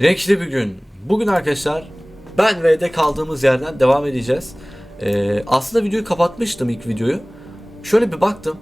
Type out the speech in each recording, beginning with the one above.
Renkli bir gün. Bugün arkadaşlar ben V'de kaldığımız yerden devam edeceğiz. Ee, aslında videoyu kapatmıştım ilk videoyu. Şöyle bir baktım.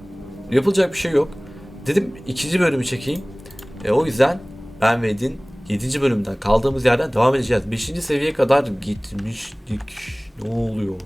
Yapılacak bir şey yok. Dedim ikinci bölümü çekeyim. E, o yüzden ben V'din 7. bölümden kaldığımız yerden devam edeceğiz. 5. seviyeye kadar gitmiştik. Ne oluyor?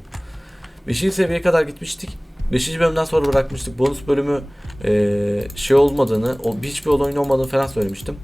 5. seviyeye kadar gitmiştik. 5. bölümden sonra bırakmıştık. Bonus bölümü e, şey olmadığını, o hiçbir oyun olmadığını falan söylemiştim.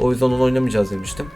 O yüzden onu oynamayacağız demiştim.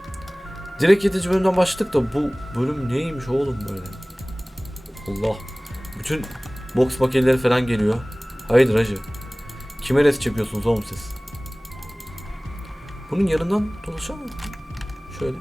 Direkt 7. bölümden başladık da bu bölüm neymiş oğlum böyle? Allah. Bütün boks makineleri falan geliyor. Hayırdır hacı? Kime res çekiyorsunuz oğlum siz? Bunun yanından dolaşamam. Şöyle.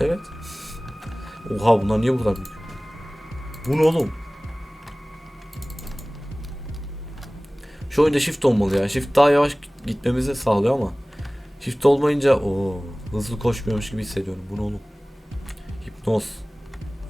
Evet. Oha bunlar niye bu kadar büyük? Bu ne oğlum? Şu oyunda shift olmalı ya. Shift daha yavaş gitmemizi sağlıyor ama. Shift olmayınca o hızlı koşmuyormuş gibi hissediyorum. Bu ne oğlum? Hipnoz.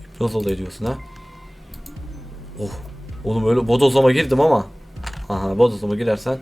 Hipnoz olayı diyorsun ha? Oh. Oğlum öyle bodozlama girdim ama. Aha bodozlama girersen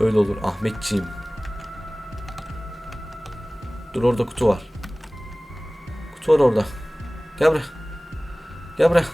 öyle olur Ahmetciğim. Dur orada kutu var. Kutu var orada. Gel buraya. Gel buraya.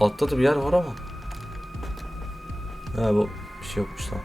Altta da bir yer var ama. Ha bu bir şey yokmuş tamam.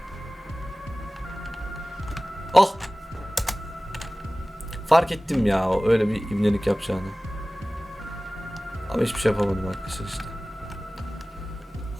Ah! Fark ettim ya öyle bir ibnelik yapacağını. Ama hiçbir şey yapamadım arkadaşlar işte.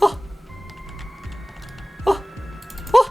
Ah! Ah! Ah!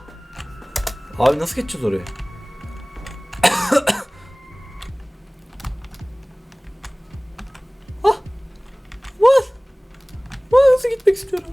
Abi nasıl geçeceğiz oraya? ah! What? Aa, hızlı gitmek istiyorum.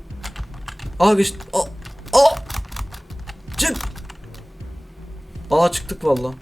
Aa geçti. Aa. Aa. Çıktık valla.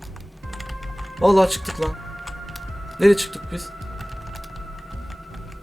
Vallahi çıktık lan. Nereye çıktık biz?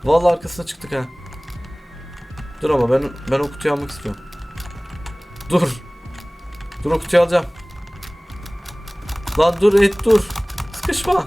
Vallahi arkasına çıktık ha. Dur ama ben ben o kutuyu almak istiyorum. Dur. Dur o kutuyu alacağım. Lan dur et dur. Sıkışma.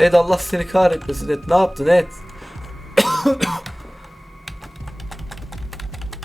Ed Allah seni kahretmesin et. Ne yaptın et?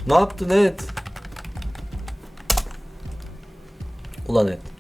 Ne yaptın et? Ulan et.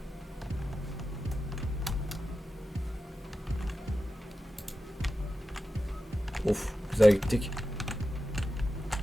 Of güzel gittik.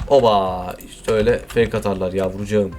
Oba işte öyle fake atarlar yavrucağım.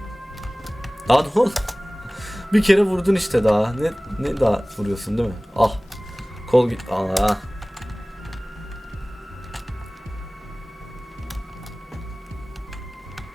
Daha ne? Bir kere vurdun işte daha. Ne ne daha vuruyorsun değil mi? Ah. Kol git. Aa.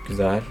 Güzel.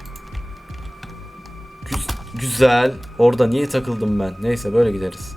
Gü- güzel. Orada niye takıldım ben? Neyse böyle gideriz.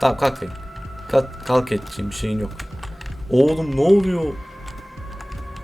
Tamam kalkayım. Kalk, kalk edeceğim bir şeyin yok. Oğlum ne oluyor?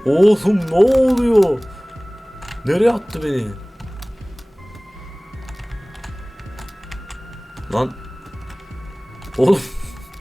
Oğlum ne oluyor? Nereye attı beni? Lan. Oğlum.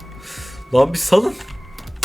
Lan bir salın.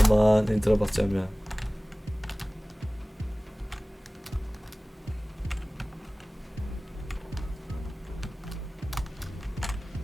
Aman enter'a basacağım ya.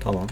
Tamam.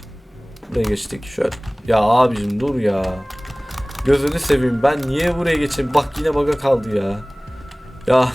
Buraya geçtik. Şöyle. Ya abicim dur ya. Gözünü seveyim. Ben niye buraya geçeyim? Bak yine baga kaldı ya. Ya.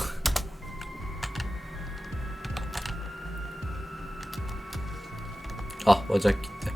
Ah bacak gitti.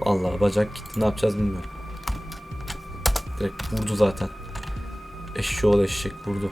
Vallahi bacak gitti. Ne yapacağız bilmiyorum. Direkt vurdu zaten. Eşşoğlu eşek vurdu.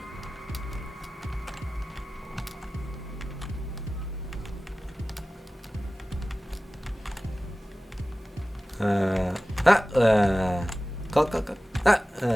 Ha. Kalk kalk kalk. Ha. Ha.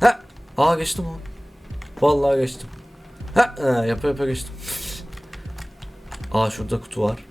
Ha. Aa geçtim o. Vallahi geçtim. Ha. ha. Yapa yapa geçtim. Aa şurada kutu var.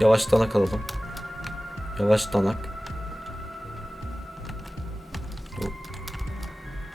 Yavaş danak alalım. Yavaş danak.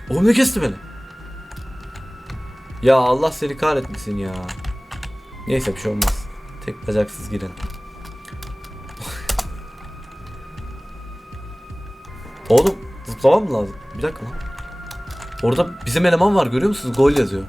Oğlum ne kesti beni? Ya Allah seni kahretmesin ya. Neyse bir şey olmaz. Tek bacaksız girin. Oğlum zıplamam mı lazım? Bir dakika lan. Orada bizim eleman var görüyor musunuz? Gol yazıyor.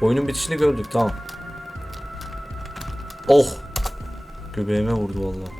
Oyunun bitişini gördük tamam. Oh. Göbeğime vurdu vallahi.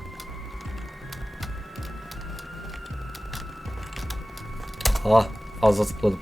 Ah fazla zıpladım.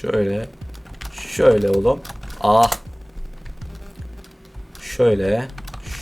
Şöyle. Şöyle oğlum. Ah. Şöyle.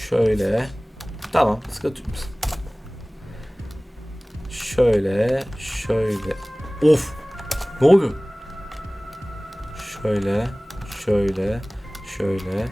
Şöyle. Tamam. Sıkıntı yok. Şöyle. Şöyle. Of. Ne oluyor? Şöyle. Şöyle. Şöyle.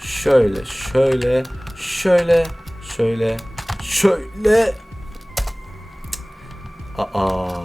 Şöyle. Şöyle. Şöyle. Şöyle. Şöyle. Aa,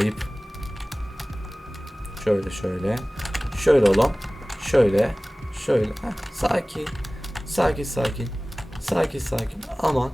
ayıp. Şöyle şöyle. Şöyle oğlum. Şöyle. Şöyle. Heh, sakin. Sakin sakin. Sakin sakin. Aman.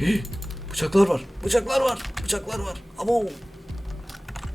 Hii, Bıçaklar var. Bıçaklar var. Bıçaklar var. Abo.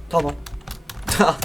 Tamam.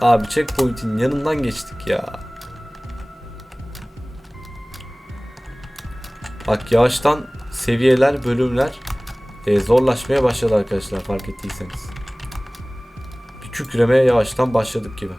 Abi checkpoint'in yanından geçtik ya. Bak yavaştan seviyeler, bölümler e, zorlaşmaya başladı arkadaşlar fark ettiyseniz. Kükremeye yavaştan başladık gibi.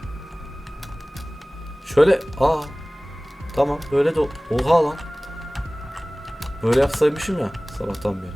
Şöyle aa tamam böyle de oha lan. Böyle yapsaymışım ya sabahtan beri.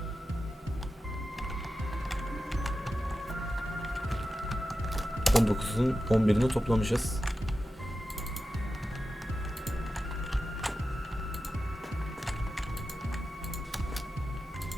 On dokuzun on birini toplamışız.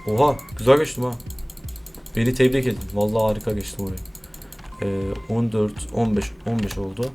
Oha güzel geçtim ha. Beni tebrik edin. Vallahi harika geçtim orayı. Ee, 14, 15, 15 oldu.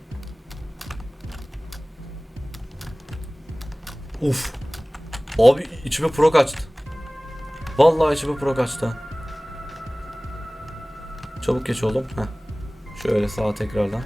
Uf. Abi içime pro kaçtı. Vallahi içime pro kaçtı. Çabuk geç oğlum. Heh. Şöyle sağa tekrardan.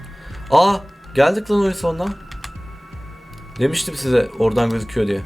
Aa geldik lan oyun sonuna. Demiştim size oradan gözüküyor diye.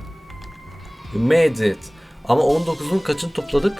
You made it. Ama 19'un kaçını topladık?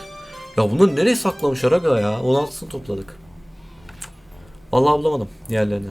Ya bunları nereye saklamışlar aga ya? 16'sını topladık. Vallahi bulamadım diğerlerini.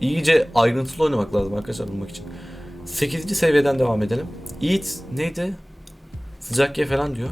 İyice ayrıntılı oynamak lazım arkadaşlar bulmak için. 8. seviyeden devam edelim. Eat neydi? Sıcak ye falan diyor.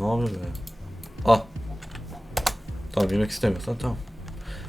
Ne yapıyor be? Ah. Tamam yemek istemiyorsan tamam.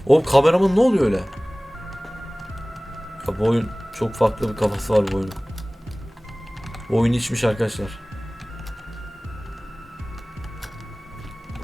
Oğlum kameraman ne oluyor öyle? Ya bu oyun çok farklı bir kafası var bu oyunun. Bu oyunu içmiş arkadaşlar.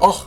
Ah!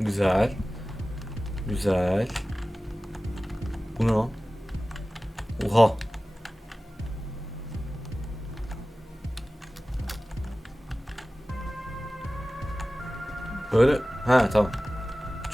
Güzel. Güzel.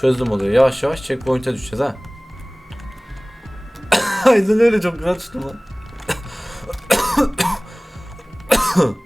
Çözdüm olayı. Yavaş yavaş checkpoint'e düşeceğiz ha. Aynen öyle çok güzel tuttum lan.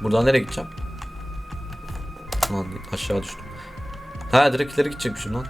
Buradan nereye gideceğim? Lan aşağı düştüm. Ha direkt ileri gidecekmişim lan.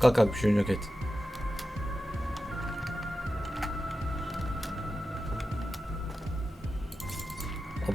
Kalk kalk bir şeyin yok et.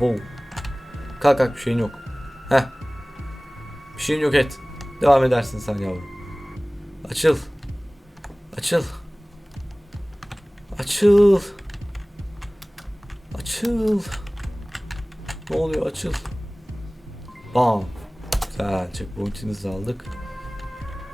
Abo. Kalk kalk bir şeyin yok. Heh. Bir şeyin yok et. Devam edersin sen yavrum. Açıl. Açıl. Açıl. Açıl. Ne oluyor açıl. Bam. Güzel checkpoint'imizi aldık.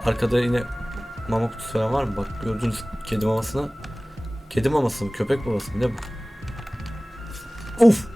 Arkada yine mama kutusu falan var mı? Bak gördünüz kedi mamasını. Kedi maması mı? Köpek maması mı? Ne bu? Uf!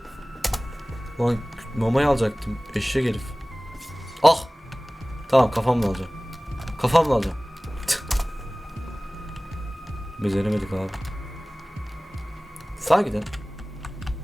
Lan mamayı alacaktım. Eşek herif. Ah! Tamam kafamla alacağım. Kafamla alacağım. Beceremedik abi. Sağa gidelim.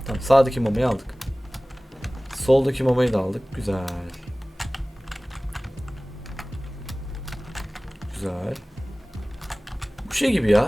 Tamam sağdaki mamayı aldık. Soldaki mamayı da aldık. Güzel. Güzel. Bu şey gibi ya.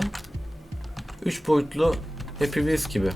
3 boyutlu Happy Wheels gibi.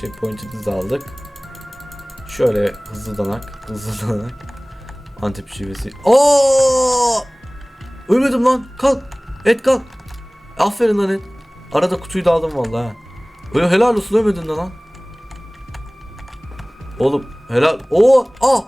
Checkpoint'imizi aldık. Şöyle hızlıdanak, hızlıdanak. Antep şivesi. Aa! Ölmedim lan. Kalk. Et kalk. Aferin lan et. Arada kutuyu da aldım vallahi. Öyle helal olsun ölmedin lan. Oğlum helal. Oo! Ah!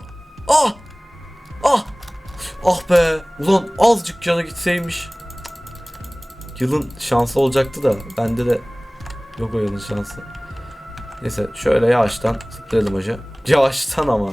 Ah! Ah! Ah be! Ulan azıcık canı gitseymiş. Yılın şansı olacaktı da bende de yok o yılın şansı. Neyse şöyle yavaştan zıplayalım hoca. Yavaştan ama.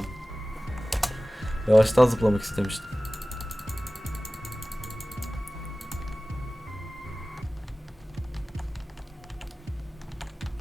Yavaştan zıplamak istemiştim.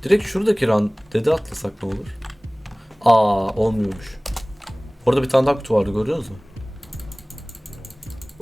Direkt şuradaki ran dede atlasak ne olur? Aa olmuyormuş. Orada bir tane daha kutu vardı görüyor musunuz?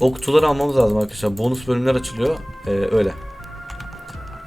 O kutuları almamız lazım arkadaşlar. Bonus bölümler açılıyor. Ee, öyle.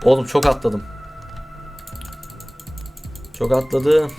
Oğlum çok atladım. Çok atladım.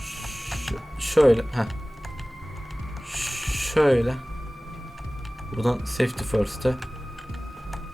Ş- şöyle. Heh. Şöyle. Buradan safety first'e.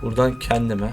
Buradan kendime.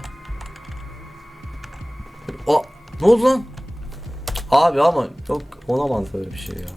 Aa, ne oldu lan? Abi ama çok olamaz böyle bir şey ya.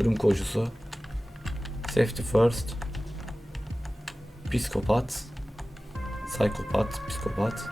Ölüm koşusu. Safety first. Psikopat. Psikopat, psikopat.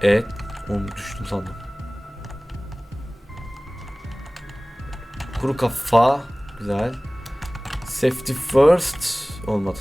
Evet. Oğlum düştüm sandım. Kuru kafa. Güzel. Safety first. Olmadı.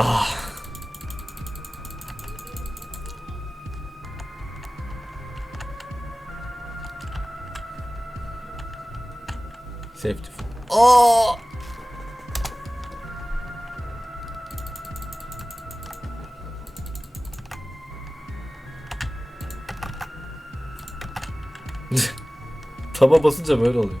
Taba basınca böyle oluyor.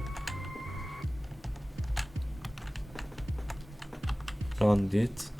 Bandit.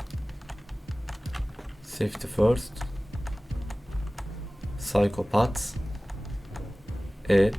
Safety first. Psychopath. E.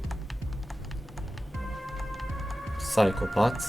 Psychopath.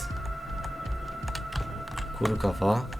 Kuru kafa.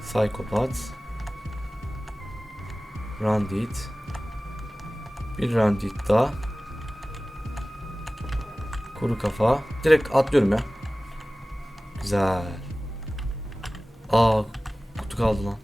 Psychopath. Randit. Bir Randit daha. Kuru kafa. Direkt atlıyorum ya. Güzel. Aa kutu kaldı lan.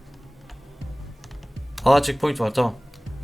Aa checkpoint var tamam.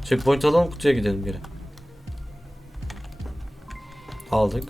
Checkpoint alalım kutuya gidelim geri. Aldık.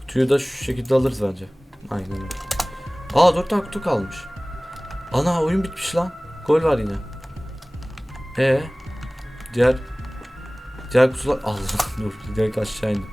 Kutuyu da şu şekilde alırız bence. Aynen öyle. Aa 4 tane kutu kalmış. Ana oyun bitmiş lan. Gol var yine. E diğer diğer kutular Allah dur direkt aşağı indim.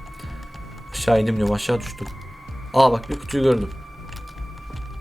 Aşağı indim diyorum aşağı düştüm. Aa bak bir kutuyu gördüm.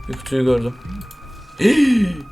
Bir kutuyu gördüm.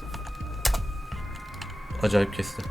Acayip kesti.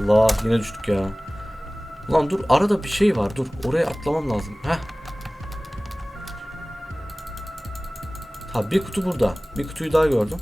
Allah yine düştük ya. Ulan dur arada bir şey var dur oraya atlamam lazım. Heh. Ha bir kutu burada. Bir kutuyu daha gördüm.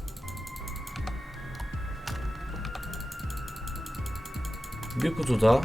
Bir kutu daha.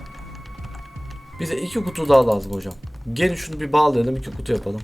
Bize iki kutu daha lazım hocam. Gelin şunu bir bağlayalım iki kutu yapalım.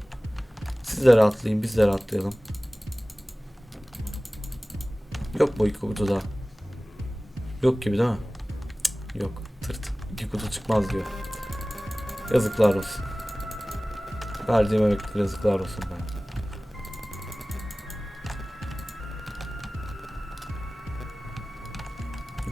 Siz de rahatlayın biz de rahatlayalım. Yok bu iki kutu daha. Yok gibi değil mi? Cık, yok tırt. İki kutu çıkmaz diyor. Yazıklar olsun. Verdiğim emekler yazıklar olsun bana.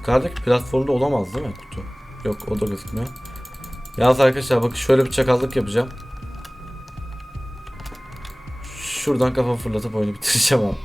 Yukarıdaki platformda olamaz değil mi kutu? Yok o da gözükmüyor. Yalnız arkadaşlar bakın şöyle bir çakallık yapacağım. Şuradan kafa fırlatıp oyunu bitireceğim abi.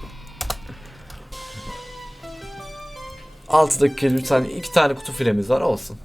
6 dakika lütfen iki tane kutu filemiz var olsun.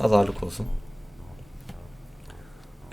Nazarlık olsun.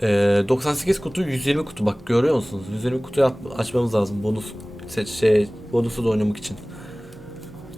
Ee, 98 kutu 120 kutu bak görüyor musunuz? 120 kutuyu açmamız lazım bonus seç şey bonusu da oynamak için.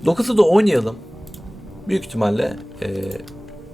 9'u da oynayalım. Büyük ihtimalle e,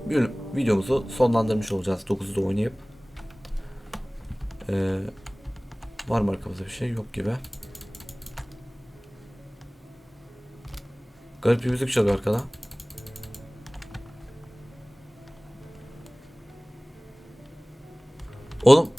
bir videomuzu sonlandırmış olacağız 9'u da oynayıp. E, var mı arkamızda bir şey? Yok gibi. Garip bir müzik çalıyor arkada. Oğlum.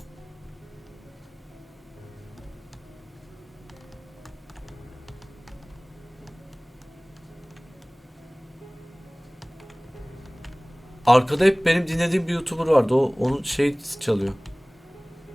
Arkada hep benim dinlediğim bir YouTuber vardı. O onun şey çalıyor.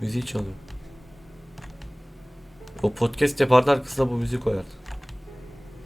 Müziği çalıyor. O podcast yapardı arkasına bu müziği koyardı.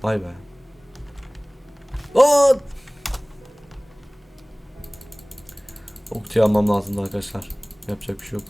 Vay be. Aa! Oktuyu almam lazımdı arkadaşlar. Yapacak bir şey yok.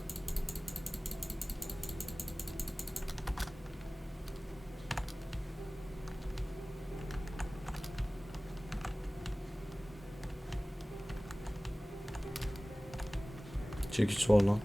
Çekiç var lan.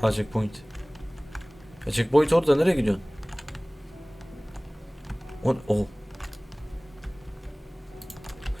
Ha checkpoint. Ya checkpoint orada nereye gidiyorsun? O o.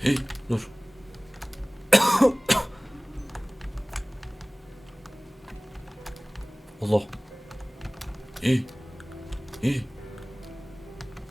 Hey, dur. Allah. İyi. İyi.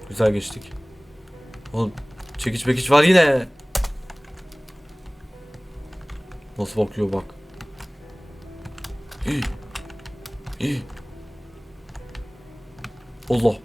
Güzel geçtik. Oğlum çekiç mekiç var yine. Nasıl bakıyor bak. İyi. İyi. Allah.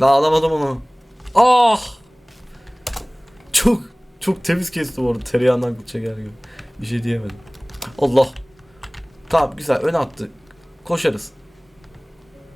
Daha alamadım onu. Ah! Çok çok temiz kesti bu arada tereyağından çeker gibi. Bir şey diyemedim. Allah. Tamam güzel ön attı. Koşarız.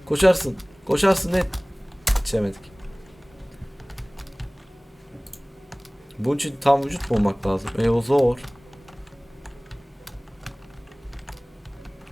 Koşarsın. Koşarsın net. İçemedik. Bunun için tam vücut mu olmak lazım? E o zor.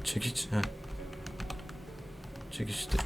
Çekiç. He. Çekiçti.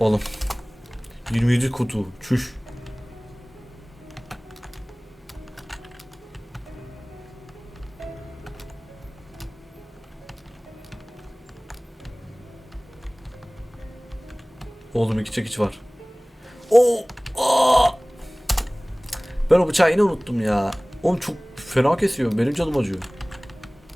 Oğlum. 27 kutu. Çüş. Oğlum iki çekiç var. Oo! Ben o bıçağı yine unuttum ya. Oğlum çok fena kesiyor. Benim canım acıyor.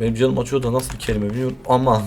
Benim canım acıyor da nasıl bir kelime bilmiyorum ama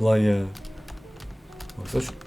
Ulan ya.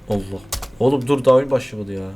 Allah. Oğlum dur daha oyun başlamadı ya.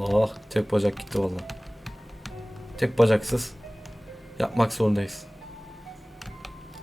Allah. Tek bacak gitti valla. Tek bacaksız. Yapmak zorundayız.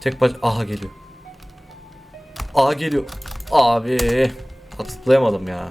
Tek bacak... Aha geliyor. Aha geliyor. Abi. Atlayamadım ya.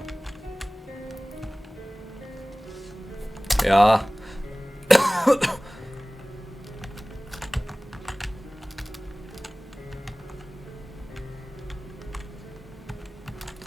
Ya.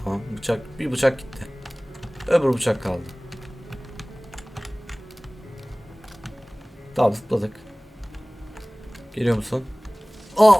Tamam bıçak bir bıçak gitti. Öbür bıçak kaldı. Tamam zıpladık. Geliyor musun? Aa!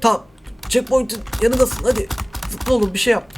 Tamam. Checkpoint'in yanındasın hadi. Zıpla oğlum bir şey yap.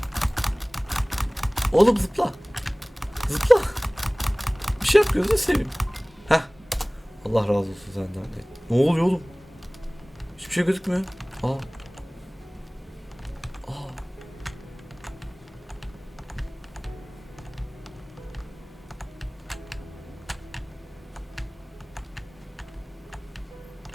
Oğlum zıpla. Zıpla. Bir şey yap gözünü seveyim. Heh. Allah razı olsun senden. Ne oluyor oğlum? Hiçbir şey gözükmüyor. Aa.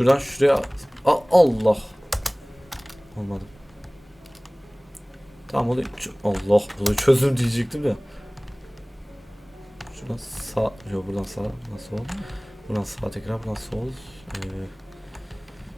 Şuradan şuraya A- Allah. Olmadı. Tamam ç- Allah bunu çözüm diyecektim de. Şuradan sağ yok buradan sağ buradan sol. Buradan sağ tekrar buradan sol. Ee,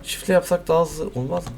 çiftle yapsak daha hızlı olmaz mı?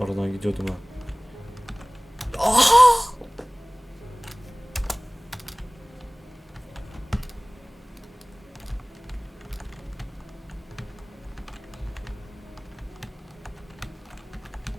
Oradan gidiyordum ha.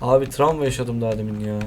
Abi travma yaşadım daha demin ya.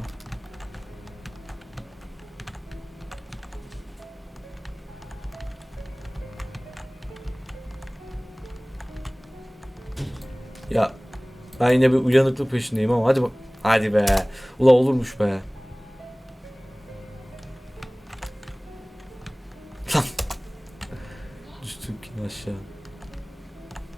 Ben yine bir uyanıklık peşindeyim ama hadi bak. Hadi be. Ula olurmuş be. Lan. Düştük yine aşağı.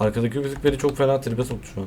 Arkadaki müzik beni çok fena tribe soktu şu an.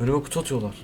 Önüme kutu atıyorlar.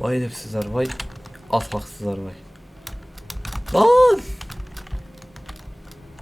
Vay edepsizler vay. Ahlaksızlar vay. Lan!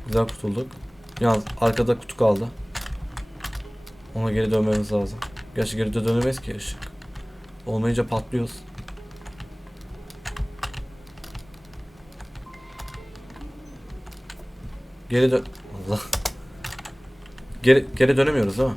Güzel kurtulduk. Yalnız arkada kutu kaldı. Ona geri dönmemiz lazım. Gerçi geri de dönemeyiz ki ışık. Olmayınca patlıyoruz. Geri dön... Allah. Geri, geri dönemiyoruz değil mi?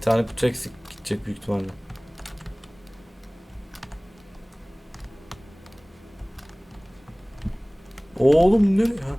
Bir tane kutu eksik gidecek büyük ihtimalle. Oğlum ne? Ha?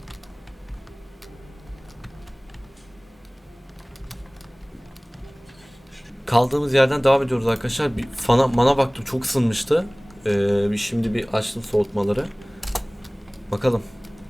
Kaldığımız yerden devam ediyoruz arkadaşlar. Bir fana, mana baktım çok ısınmıştı. Ee, şimdi bir açtım soğutmaları. Bakalım.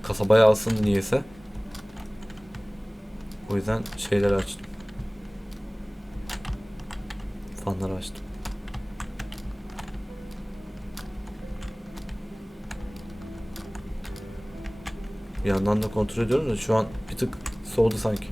Kasa bayağı ısındı niyeyse. O yüzden şeyleri açtım. Fanları açtım. Bir yandan da kontrol ediyorum da şu an bir tık soğudu sanki.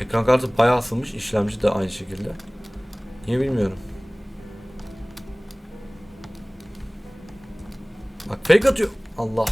Ekran kartı bayağı ısınmış, işlemci de aynı şekilde. Niye bilmiyorum. Bak fake atıyor. Allah.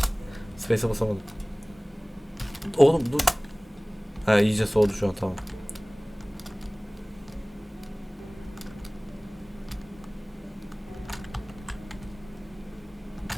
Space'e basamadım. Oğlum dur. Ha iyice soğudu şu an tamam.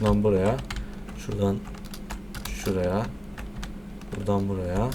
Buradan buraya. Şuradan şuraya. Buradan buraya.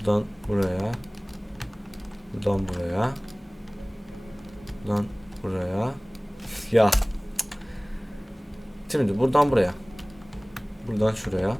Buradan buraya. Buradan buraya. Buradan buraya. ya. Şimdi buradan buraya. Buradan şuraya.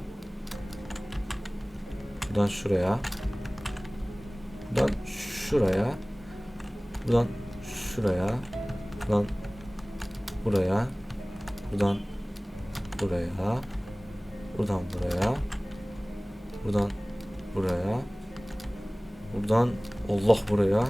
Buradan şuraya. Buradan şuraya. Buradan şuraya. Buradan buraya. Buradan buraya. Buradan buraya. Buradan buraya. Buradan Allah buraya.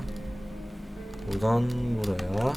Buradan buraya.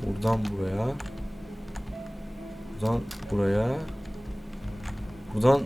Buradan buraya. Buradan buraya. Buradan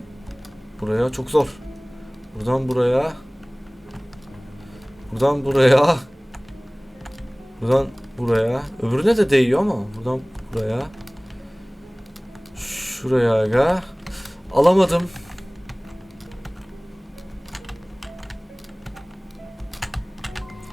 buraya çok zor. Buradan buraya. Buradan buraya. Buradan buraya. Öbürüne de değiyor ama buradan buraya. Şuraya aga. Alamadım.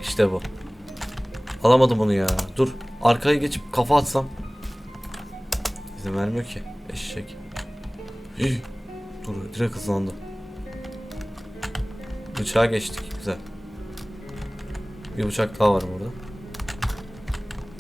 İşte bu. Alamadım onu ya. Dur. Arkaya geçip kafa atsam. İzin vermiyor ki. Eşek. Hih. Dur direkt hızlandı. Bıçağa geçtik. Güzel. Bir bıçak daha var burada.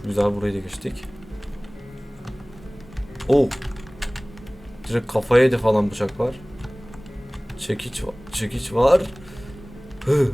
Güzel burayı da geçtik. Oo. Direkt kafaya yedi falan bıçak var. Çekiç var. Çekiç var. Hı.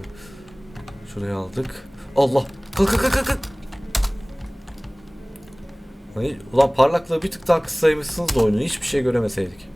Şuraya aldık. Allah. Kalk kalk kalk kalk. Hani, ulan parlaklığı bir tık daha kıssaymışsınız da oyunu. Hiçbir şey göremeseydik.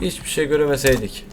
Hiçbir şey göremeseydik.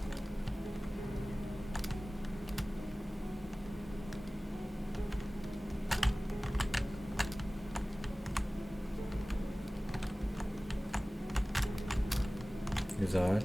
Güzel.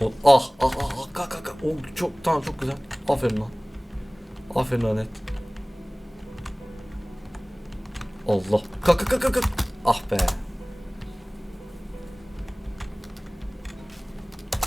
O, ah ah ah ah kalk kalk kalk. O çok tamam çok güzel. Aferin lan. Aferin lanet. Allah. Kalk kalk kalk. Ah be.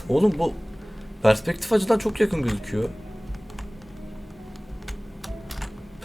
Oğlum bu perspektif açıdan çok yakın gözüküyor.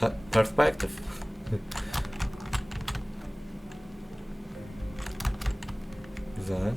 Pe perspektif. Güzel.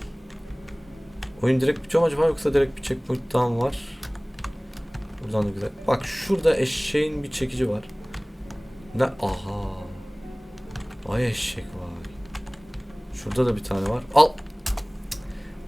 Oyun direkt bitiyor acaba yoksa direkt bir checkpoint daha mı var? Buradan da güzel. Bak şurada eşeğin bir çekici var. Ne? Aha. Vay eşek vay. Şurada da bir tane var. Al.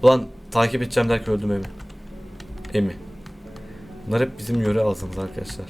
Ulan takip edeceğim derken öldüm Emi. Emi. Bunlar hep bizim yöre ağzımız arkadaşlar.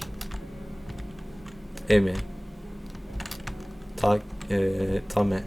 Emi. Ta eee Tame.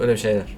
Öyle şeyler.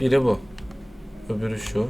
Biri bu. Öbürü şu.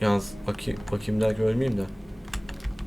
Yalnız bakayım, bakayım derken ölmeyeyim de.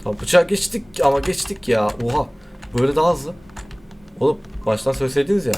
Tamam bıçağı geçtik ama geçtik ya. Oha. Böyle daha hızlı. Oğlum baştan söyleseydiniz ya.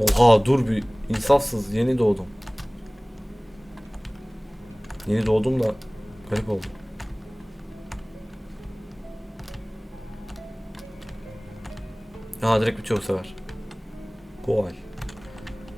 Oha dur bir insafsız yeni doğdum. Yeni doğdum da garip oldu. Ha direkt bitiyor bu sefer. Gol.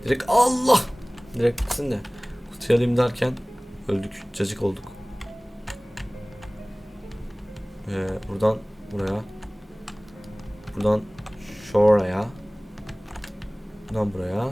Direkt Allah. Direkt bitsin de. Kutuyu alayım derken öldük. Cacık olduk. Ee, buradan buraya. Buradan şuraya. Buradan buraya.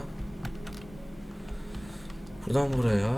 Buradan buraya.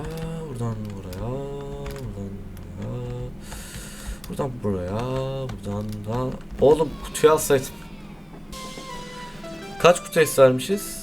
Buradan buraya. Buradan buraya. Buradan buraya. Buradan da. Oğlum kutuyu alsaydım. Kaç kutu vermişiz?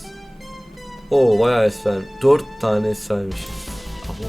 Oo bayağı es ver. 4 tane es vermişiz. Abo.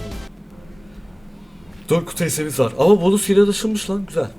4 kutu esimiz var. Ama bonus yine taşınmış lan. Güzel.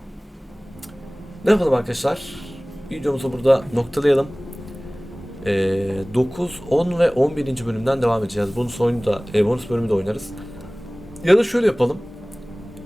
Ne yapalım arkadaşlar? Videomuzu burada noktalayalım. Ee, 9, 10 ve 11. bölümden devam edeceğiz. Bonus oyunu da, e, bonus bölümü de oynarız. Ya da şöyle yapalım.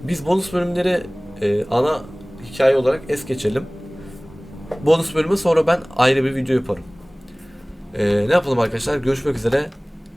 Biz bonus bölümleri e, ana hikaye olarak es geçelim. Bonus bölümü sonra ben ayrı bir video yaparım. Ee, ne yapalım arkadaşlar? Görüşmek üzere.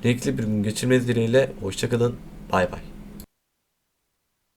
Renkli bir gün geçirmeniz dileğiyle. Hoşçakalın. Bay bay.